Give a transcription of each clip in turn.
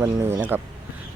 วันนี้นะครับ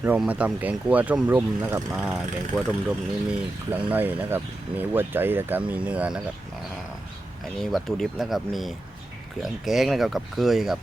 เรามาทำแกงกัวร่มร่มนะครับอ่าแกงกัวร่มร่มนี่มีเครื่องในนะครับ มีหัวใจแล้วก็มีเนื้อนะครับอ่าอันนี้วัตถุดิบนะครับ มีเครื่องแกงนะครับกับเคยครับ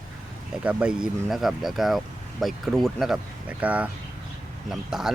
แล้วก็ใบยิมนะครับ แล้วก็ใบกรูดนะครับ แล้วก็น้ำตาล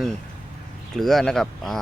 เกลือนะครับอ่า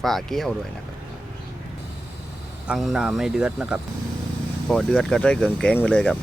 ฝ้าเกี้ยวด้วยนะครับ ตั้งน้ำให้เดือดนะครับ พอเดือดก็ใส่เครื่องแกงไปเลยครับ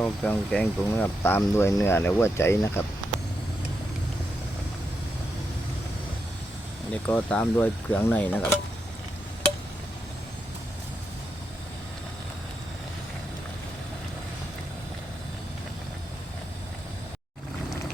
ก็เครื่องแกงปรุงนะครับตามด้วยเนื้อและหัวใจนะครับแล้วก็ตามด้วยเครื่องในนะครับ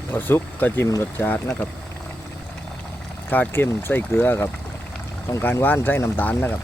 พอสุกก็จิ้มรสชาตินะครับขาดเข้มใส่เกลือครับ ต้องการหว่านใส่น้ำตาลนะครับ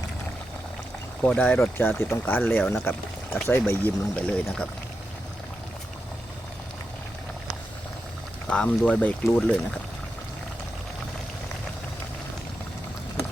พอได้รสชาติที่ต้องการแล้วนะครับก็ใส่ใบยิมลงไปเลยนะครับ ตามด้วยใบกรูดเลยนะครับ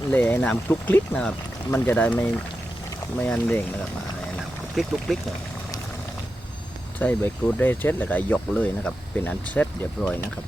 เละให้น้ำคลุกคลิกนะครับ มันจะได้ไม่ไม่อันเร่งนะครับมาให้น้ำคลุกคลิกคลุกคลิกใส่ใบกรูดได้เสร็จแล้วก็ยกเลยนะครับ เป็นอันเสร็จเรียบร้อยนะครับ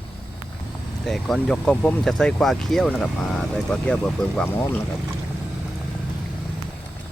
แต่ก่อนยกของผมจะใส่ควาเคี้ยวนะครับอ่าใส่ควาเคี้ยวเพื่อเพิ่มความหอมนะครับ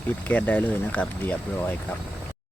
ปิดแก๊สได้เลยนะครับ เรียบร้อยครับ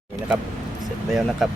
นี่นะครับ เสร็จแล้วนะครับ